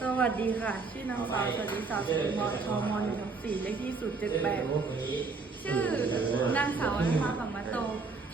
สวัสดีค่ะ ชื่อนางสาวสวัสดีสาวสุมรชมหนึ่งสี่เลขที่ศูนย์เจ็ดแปดชื่อนางสาวอนุภาสัมมาโต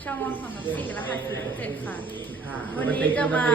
ชาวมองสองทับสี่รหัสสี่เจ็ดค่ะ วันนี้จะมา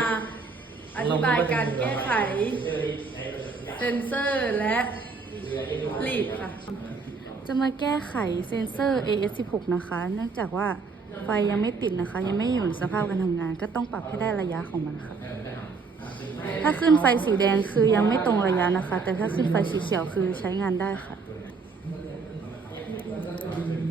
อธิบายการแก้ไขเซนเซอร์และลีดค่ะ จะมาแก้ไขเซนเซอร์ AS16 นะคะ เนื่องจากว่าไฟยังไม่ติดนะคะ ยังไม่อยู่ในสภาพการทำงาน ก็ต้องปรับให้ได้ระยะของมันค่ะ ถ้าขึ้นไฟสีแดงคือยังไม่ตรงระยะนะคะ แต่ถ้าขึ้นไฟสีเขียวคือใช้งานได้ค่ะ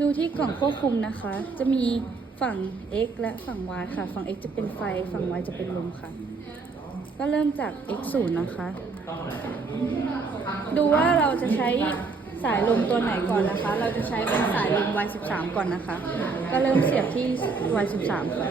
ดูที่กล่องควบคุมนะคะ จะมีฝั่ง X และฝั่ง Y ค่ะ ฝั่ง X จะเป็นไฟ ฝั่ง Y จะเป็นลมค่ะ ก็เริ่มจาก x 0นะคะ ดูว่าเราจะใช้ สายลมตัวไหนก่อนนะคะ เราจะใช้เป็นสายลม y 1 3 ก่อนนะคะ ก็เริ่มเสียบที่ y 1 3ค่ะ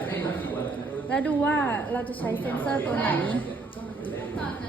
แล้วดูว่าเราจะใช้เซ็นเซอร์ตัวไหน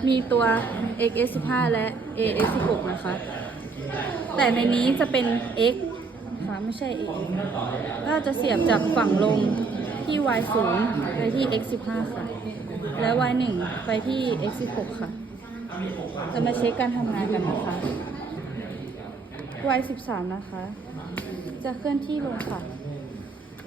มีตัว x s 1 5 และ a s 1 6 นะคะ แต่ในนี้จะเป็น x ค่ะไม่ใช่ a เราจะเสียบจากฝั่งลมที่ y 0 ไปที่ x 1 5 ค่ะ และ y 1 ไปที่ x 1 6 ค่ะ จะมาเช็คการทำงานกันนะคะ y 1 3 นะคะ จะเคลื่อนที่ลงค่ะ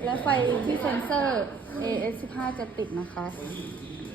และไฟที่เซ็นเซอร์ AS 15 จะติดนะคะ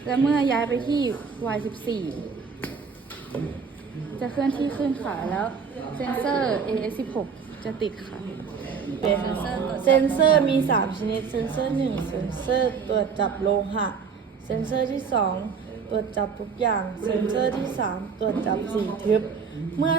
และเมื่อย้ายไปที่ y 14 จะเคลื่อนที่ขึ้นค่ะ แล้วเซ็นเซอร์ AS 16 จะติดค่ะ เซนเซอร์มี 3 ชนิด เซนเซอร์ 1 เซนเซอร์ตรวจจับโลหะ เซนเซอร์ที่ 2 ตรวจจับทุกอย่างเซนเซอร์ที่ 3 ตรวจจับสีทึบ เมื่อ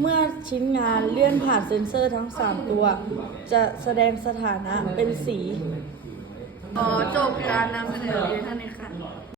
เมื่อชิ้นงานเลื่อนผ่านเซนเซอร์ทั้ง 3 ตัว จะแสดงสถานะเป็นสี ขอจบการนำเสนอเพียงเท่านี้ค่ะ